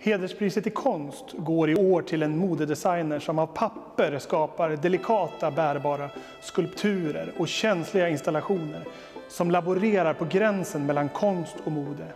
Hederspriset i konst går i år till en modedesigner som av papper skapar delikata bärbara skulpturer och känsliga installationer som laborerar på gränsen mellan konst och mode.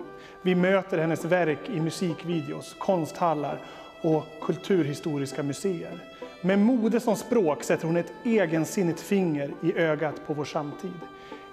Vi möter hennes verk i musikvideos, konsthallar och kulturhistoriska museer. Med mode som språk sätter hon ett egensinnigt finger i ögat på vår samtid.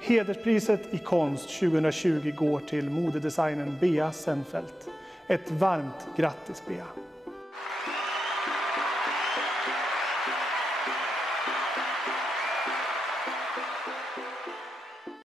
Hederspriset i konst 2020 går till modedesignern Bea Senfeldt. Ett varmt grattis Bea!